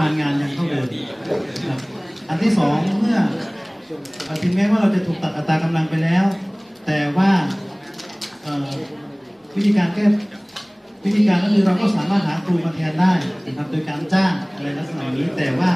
มาณงานยังเท่าเดิมครับอันที่สองเมื่อถึงแม้ว่าเราจะถูกตัดอัตรากำลังไปแล้ว แต่ว่าวิธีการแก้วิธีการก็คือเราก็สามารถหาครูมาแทนได้นะครับโดยการจ้างอะไรลักษณะนี้แต่ว่า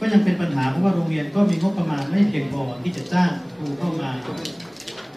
ก็ยังเป็นปัญหาเพราะว่าโรงเรียนก็มีงบประมาณไม่เพียงพอที่จะจ้างครูเข้ามา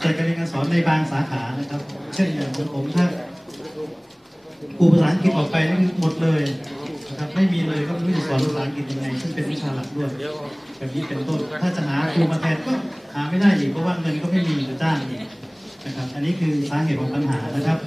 จัดการเรียนการสอนในบางสาขานะครับ เช่นอย่างผมถ้าครูภาษาอังกฤษออกไปนี่คือหมดเลย นะครับไม่มีเลยก็ไม่รู้จะสอนภาษาอังกฤษยังไงซึ่งเป็นวิชาหลักด้วยแบบนี้เป็นต้น ถ้าจะหาครูมาแทนก็หาไม่ได้อีกเพราะว่าเงินก็ไม่มีจะจ้างอีกนะครับ อันนี้คือสาเหตุของปัญหานะครับ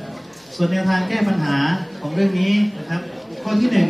ส่วนแนวทางแก้ปัญหาของเรื่องนี้นะครับ ข้อที่หนึ่ง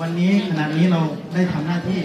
วันนี้ขณะนี้เราได้ทำหน้าที่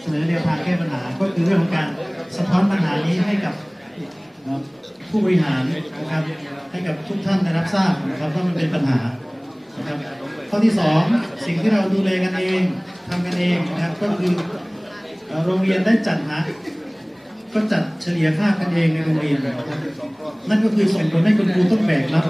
เสนอแนวทางแก้ปัญหาก็คือเรื่องของการสะท้อนปัญหานี้ให้กับผู้บริหารนะครับให้กับทุกท่านได้รับทราบนะครับว่ามันเป็นปัญหานะครับ ข้อที่สองสิ่งที่เราดูแลกันเองทำกันเองนะครับก็คือโรงเรียนได้จัดหาก็จัดเฉลี่ยค่ากันเองในโรงเรียนนั่นก็คือส่งผลให้คุณครูต้องแบกรับ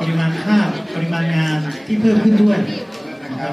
ปริมาณค่าปริมาณงานที่เพิ่มขึ้นด้วยนะครับ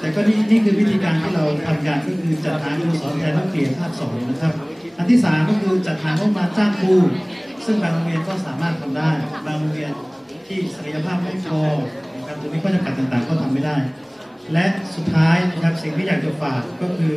แต่ก็นี่นี่คือวิธีการที่เราทำการก็คือจัดหาครูสอนแทนนักเรียนภาคสองนะครับ อันที่สามก็คือจัดหางบประมาณจ้างครูซึ่งบางโรงเรียนก็สามารถทำได้ บางโรงเรียน ที่ศักยภาพไม่พอนะครับหรือมีข้อจำกัดต่างๆ ก็ทำไม่ได้ และสุดท้ายนะครับสิ่งที่อยากจะฝากก็คือ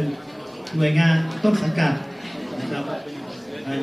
หน่วยงานต้นสังกัดนะครับ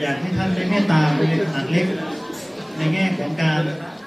อยากให้ท่านได้เมตตาโรงเรียนขนาดเล็ก ในแง่ของการ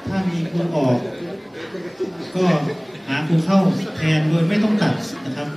ถ้ามีครูออก ก็หาครูเข้าแทนโดยไม่ต้องตัดนะครับ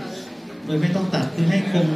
โดยไม่ต้องตัดคือให้คง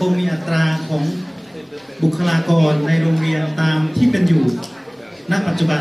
คงมีอัตราของบุคลากรในโรงเรียนตามที่เป็นอยู่ ณปัจจุบัน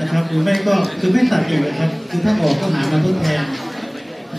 นะครับหรือไม่ก็คือไม่ตัดอีกนะครับ คือถ้าออกก็หามาทดแทน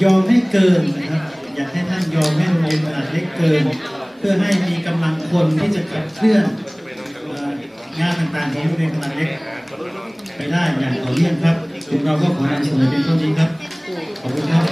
ยอมให้เกินนะครับ อยากให้ท่านยอมให้โรงเรียนขนาดเล็กเกิน เพื่อให้มีกำลังคนที่จะขับเคลื่อนงานต่างๆของโรงเรียนขนาดเล็กไปได้อย่างต่อเนื่องครับถึงเราก็ขอนำเสนอเป็นเท่านี้ครับ ขอบคุณครับ